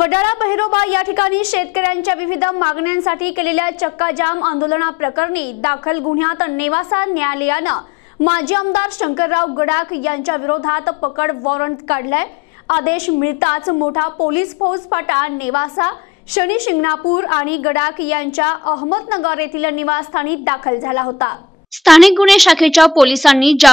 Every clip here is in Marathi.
वडाळा बहिरोबा या ठिकाणी शेतकऱ्यांच्या विविध मागण्यांसाठी केलेल्या चक्काजाम आंदोलनाप्रकरणी दाखल गुन्ह्यात नेवासा न्यायालयानं माजी आमदार शंकरराव गडाख यांच्या विरोधात पकड वॉरंट काढलाय. आदेश मिळताच मोठा पोलीस फौजफाटा नेवासा शनी शिंगणापूर आणि गडाख यांच्या अहमदनगर येथील निवासस्थानी दाखल झाला होता. स्थानिक गुन्हे शाखेच्या पोलिसांनी ज्या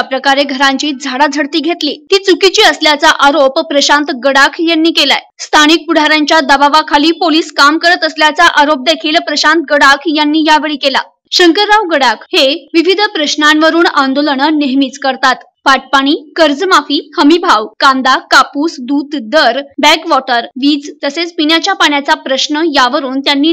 प्रकारे घरांची झाडाझडती घेतली ती चुकीची असल्याचा आरोप प्रशांत गडाख यांनी केलाय. स्थानिक पुढाऱ्यांच्या दबावाखाली पोलीस काम करत असल्याचा आरोप देखील प्रशांत गडाख यांनी यावेळी केला. शंकरराव गडाख हे विविध प्रश्नांवरून आंदोलन नेहमीच करतात. पाटपाणी कर्जमाफी हमीभाव कांदा कापूस दूध दर बॅकवॉटर वीज तसेच पिण्याच्या पाण्याचा प्रश्न यावरून त्यांनी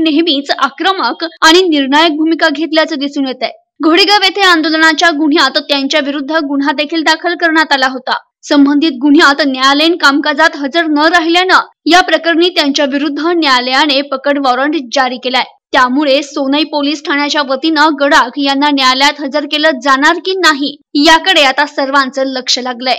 नेहमीच आक्रमक आणि निर्णायक भूमिका घेतल्याचं दिसून येत आहे घोडेगाव येथे आंदोलनाच्या गुन्ह्यात त्यांच्या विरुद्ध गुन्हा देखील दाखल करण्यात आला होता. संबंधित गुन्ह्यात न्यायालयीन कामकाजात हजर न राहिल्यानं या प्रकरणी त्यांच्या विरुद्ध न्यायालयाने पकड वॉरंट जारी केलाय. त्यामुळे सोनई पोलीस ठाण्याच्या वतीनं गडाख यांना न्यायालयात हजर केलं जाणार की नाही याकडे आता सर्वांचं लक्ष लागलंय.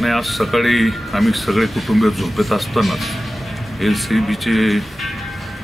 नाही आज सकाळी आम्ही सगळे कुटुंबीय झोपेत असतानाच एल सी बीचे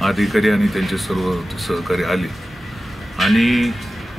अधिकारी आणि त्यांचे सर्व सहकारी आले. आणि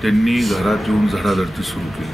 त्यांनी घरात येऊन झाडाझडती सुरू केली.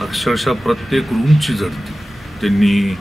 अक्षरशः प्रत्येक रूमची झडती त्यांनी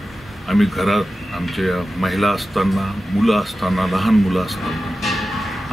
आम्ही घरात आमच्या महिला असताना मुलं असताना लहान मुलं असताना.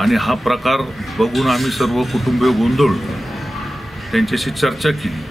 आणि हा प्रकार बघून आम्ही सर्व कुटुंबीय गोंधळलो. त्यांच्याशी चर्चा केली.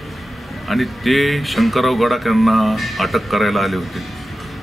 आणि ते शंकरराव गडाख यांना अटक करायला आले होते.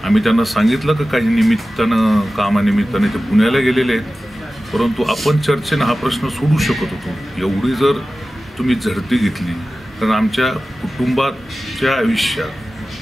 आम्ही त्यांना सांगितलं की काही निमित्तानं कामानिमित्ताने ते पुण्याला गेलेले आहेत. परंतु आपण चर्चेनं हा प्रश्न सोडू शकत होतो. एवढी जर तुम्ही झडती घेतली तर आमच्या कुटुंबाच्या आयुष्यात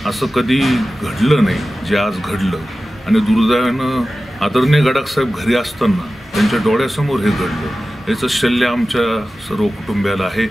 असं कधी घडलं नाही जे आज घडलं. आणि दुर्दैवानं आदरणीय गडाकसाहेब घरी असताना त्यांच्या डोळ्यासमोर हे घडलं. याचं शल्य आमच्या सर्व कुटुंबियाला आहे.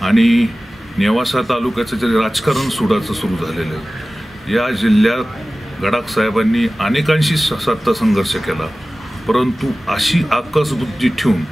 आणि नेवासा तालुक्याचं जे राजकारण सोडायचं सुरू झालेलं आहे. या जिल्ह्यात गडाकसाहेबांनी अनेकांशी स- सत्ता संघर्ष केला. परंतु अशी आकस बुद्धी ठेवून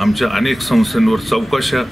आमच्या अनेक संस्थांवर चौकशा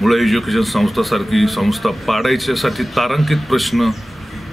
मुळे एज्युकेशन संस्थासारखी संस्था पाडायच्यासाठी तारांकित प्रश्न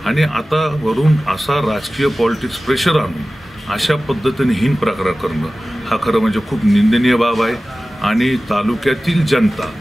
आणि आता वरून असा राजकीय पॉलिटिक्स प्रेशर आणून अशा पद्धतीने हीन प्रकार करणं हा खरं म्हणजे खूप निंदनीय बाब आहे. आणि तालुक्यातील जनता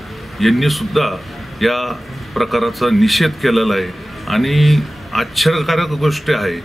यांनीसुद्धा या प्रकाराचा निषेध केलेला आहे. आणि आश्चर्यकारक गोष्ट आहे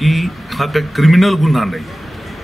की हा काही क्रिमिनल गुन्हा नाही.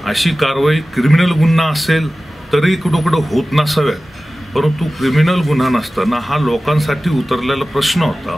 अशी कारवाई क्रिमिनल गुन्हा असेल तरी कुठं कुठं होत नसाव्यात. परंतु क्रिमिनल गुन्हा नसताना हा लोकांसाठी उतरलेला प्रश्न होता.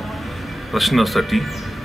प्रश्नासाठी.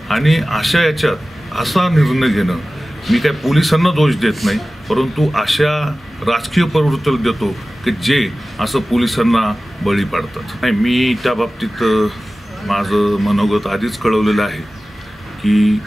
आणि अशा याच्यात असा निर्णय घेणं मी काय पोलिसांना दोष देत नाही परंतु अशा राजकीय प्रवृत्तीला देतो की जे असं पोलिसांना बळी पाडतात. नाही मी त्या बाबतीत माझं मनोगत आधीच कळवलेलं आहे की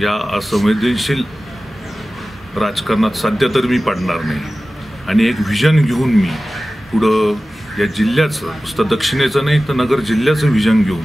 या असंवेदनशील राजकारणात सध्या तर मी पडणार नाही. आणि एक व्हिजन घेऊन मी पुढं या जिल्ह्याचं नुसतं दक्षिणेचं नाही तर नगर जिल्ह्याचं व्हिजन घेऊन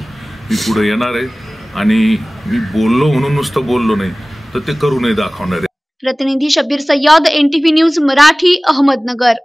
मी पुढं येणार आहे. आणि मी बोललो म्हणून नुसतं बोललो नाही तर ते करूनही दाखवणार. आहे प्रतिनिधी शबीर सय्यद एनटीव्ही न्यूज मराठी अहमदनगर.